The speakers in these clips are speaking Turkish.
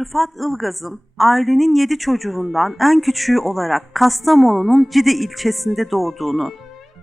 Rıfat Ilgaz'ın ailenin yedi çocuğundan en küçüğü olarak Kastamonu'nun Cide ilçesinde doğduğunu,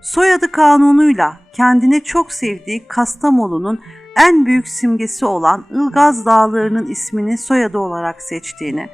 soyadı kanunuyla kendine çok sevdiği Kastamonu'nun en büyük simgesi olan Ilgaz Dağları'nın ismini soyadı olarak seçtiğini,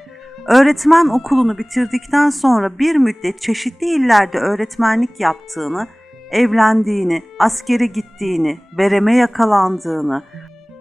öğretmen okulunu bitirdikten sonra bir müddet çeşitli illerde öğretmenlik yaptığını, evlendiğini, askere gittiğini, vereme yakalandığını,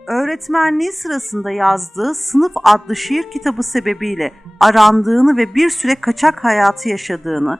öğretmenliği sırasında yazdığı Sınıf adlı şiir kitabı sebebiyle arandığını ve bir süre kaçak hayatı yaşadığını,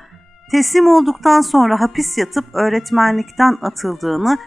teslim olduktan sonra hapis yatıp öğretmenlikten atıldığını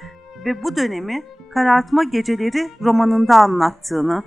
ve bu dönemi Karartma Geceleri romanında anlattığını,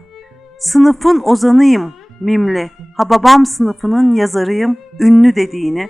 sınıfın ozanıyım mimli, Hababam sınıfının yazarıyım ünlü dediğini,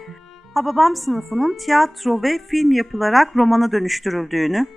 Hababam sınıfının tiyatro ve film yapılarak romana dönüştürüldüğünü,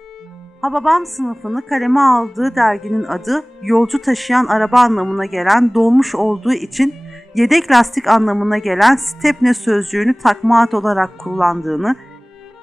Hababam sınıfını kaleme aldığı derginin adı yolcu taşıyan araba anlamına gelen dolmuş olduğu için yedek lastik anlamına gelen stepne sözcüğünü takma ad olarak kullandığını,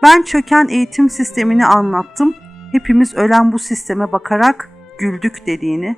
ben çöken eğitim sistemini anlattım, hepimiz ölen bu sisteme bakarak güldük dediğini,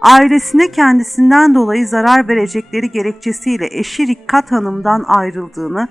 ailesine kendisinden dolayı zarar verecekleri gerekçesiyle eşi Rikkat Hanım'dan ayrıldığını,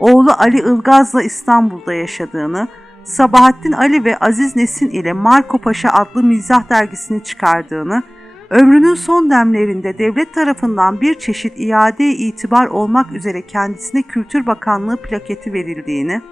oğlu Ali Ilgaz'la İstanbul'da yaşadığını, Sabahattin Ali ve Aziz Nesin ile Marco Paşa adlı mizah dergisini çıkardığını, ömrünün son demlerinde devlet tarafından bir çeşit iade itibar olmak üzere kendisine Kültür Bakanlığı plaketi verildiğini,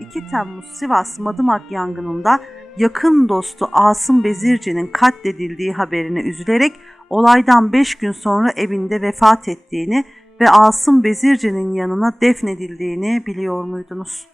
2 Temmuz Sivas Madımak yangınında yakın dostu Asım Bezirci'nin katledildiği haberine üzülerek olaydan 5 gün sonra evinde vefat ettiğini ve Asım Bezirci'nin yanına defnedildiğini biliyor muydunuz?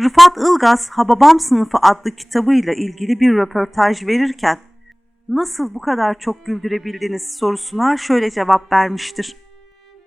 Rıfat Ilgaz Hababam Sınıfı adlı kitabıyla ilgili bir röportaj verirken nasıl bu kadar çok güldürebildiniz sorusuna şöyle cevap vermiştir.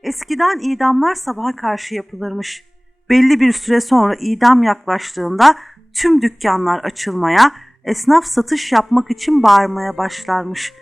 Eskiden idamlar sabaha karşı yapılırmış. Belli bir süre sonra idam yaklaştığında tüm dükkanlar açılmaya, esnaf satış yapmak için bağırmaya başlarmış.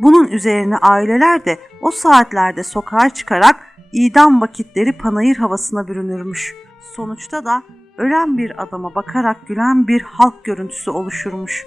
Bunun üzerine aileler de o saatlerde sokağa çıkarak idam vakitleri panayır havasına bürünürmüş. Sonuçta da ölen bir adama bakarak gülen bir halk görüntüsü oluşurmuş.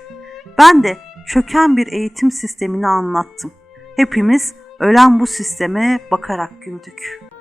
Ben de çöken bir eğitim sistemini anlattım. Hepimiz ölen bu sisteme bakarak güldük.''